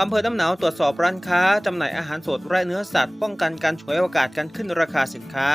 อำเภอน้ำหนาวตรวจสอบร้านค้าจำหน่ายอาหารสดและเนื้อสัตว์ป้องกันการฉวยโอกาสการขึ้นราคาสินค้า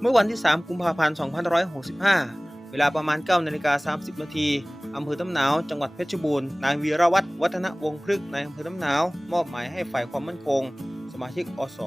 เมื่อวันที่ 3 กุมภาพันธ์ 2565 เวลาประมาณ9นาฬิกา30 นาทีอำเภอน้ำหนาวจังหวัดเพชรบูรณ์นายวีรวัฒน์วัฒนวงศ์พฤกษ์นายอำเภอน้ำหนาวมอบหมายให้ฝ่ายความมั่นคง สมาชิกอส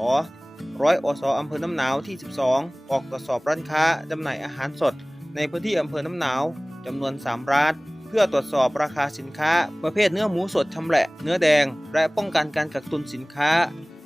ร้อยอสอำเภอน้ำหนาวที่ 12 ออกตรวจสอบร้านค้าจำหน่ายอาหารสด ในพื้นที่อำเภอน้ำหนาวจำนวน 3 ร้าน พื่อตรวจสอบราคาสินค้า ประเภทเนื้อหมูสดชำแหละ เนื้อแดง และป้องกันการกักตุนสินค้า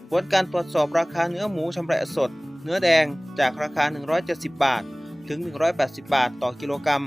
ผลการตรวจสอบราคาเนื้อหมูชำแหละสด เนื้อแดงจากราคา 170 บาท ถึง 180 บาทต่อกิโลกรัม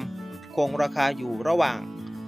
คงราคาอยู่ระหว่าง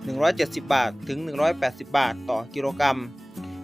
170 บาท ถึง 180 บาทต่อกิโลกรัม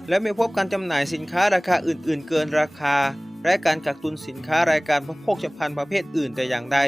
และไม่พบการจำหน่ายสินค้าราคาอื่น ๆ เกินราคา และการกักตุนสินค้า รายการพโภคภัณฑ์ประเภทอื่นแต่อย่างใด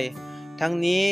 ทั้งนี้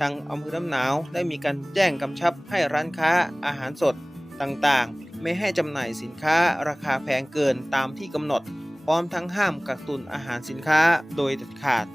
ทางอำเภอน้ำหนาวได้มีการแจ้งกำชับให้ร้านค้าอาหารสดต่างๆ ไม่ให้จำหน่ายสินค้าราคาแพงเกินตามที่กำหนด พร้อมทั้งห้ามกักตุนอาหารสินค้าโดยเด็ดขาด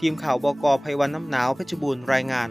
ทีมข่าวบกภัยวันน้ำหนาวเพชรบูรณ์รายงาน